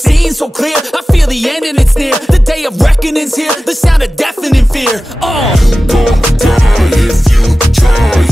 seen so clear. I feel the end and it's near. The day of reckoning's here. The sound of deafening fear. Oh, you gon' die if you try.